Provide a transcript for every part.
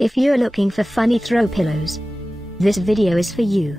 If you're looking for funny throw pillows, this video is for you.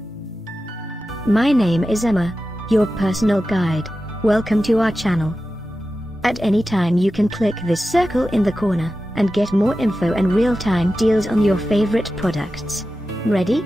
My name is Emma, your personal guide. Welcome to our channel. At any time you can click this circle in the corner, and get more info and real-time deals on your favorite products. Ready?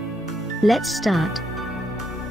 Let's start.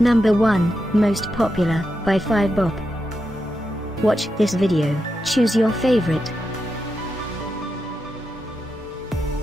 Number 1, Most Popular, by Fivebop. Watch this video, choose your favorite.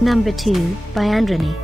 Number 2, by Androni.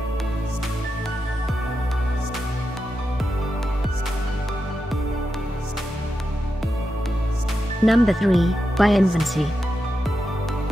Number 3, by Emvency.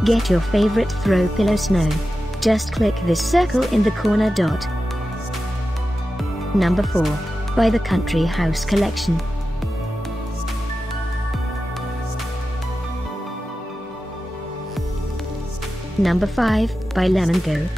Get your favorite throw pillow snow. Just click this circle in the corner dot. Number 4, by the Country House Collection. Number 5, by Lemongo.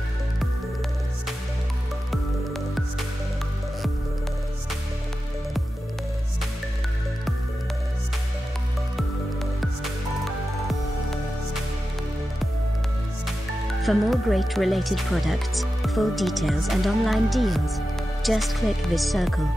For more great related products, full details and online deals, just click this circle.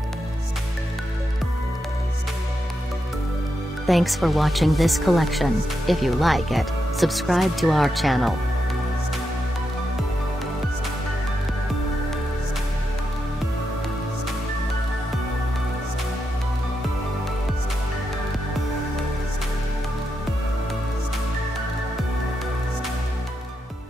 Thanks for watching this collection. If you like it, subscribe to our channel.